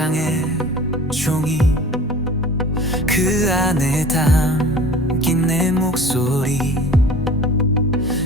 장의 종이 그 안에 담긴 내 목소리.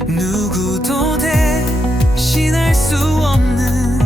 누구도 대신할 수 없는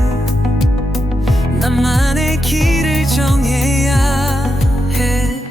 나만의 길을 정해야 해.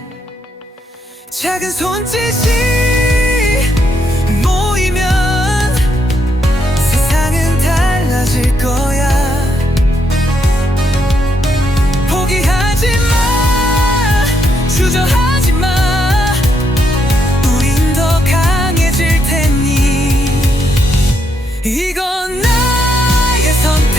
작은 손짓이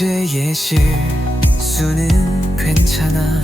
어제의 실수는 괜찮아.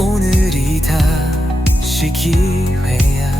오늘이 다시 기회야.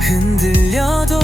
흔들려도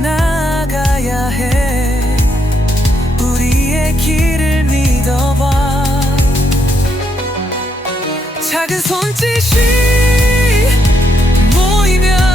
나가야 해. 우리의 길을 믿어봐. 작은 손짓이 모이면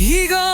이건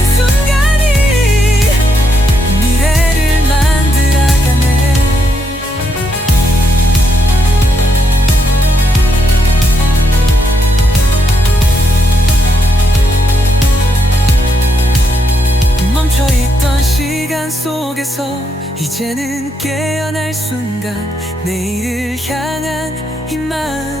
속에서 이제는 깨어날 순간 내일을 향한 힘만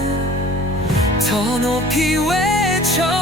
더 높이 외쳐봐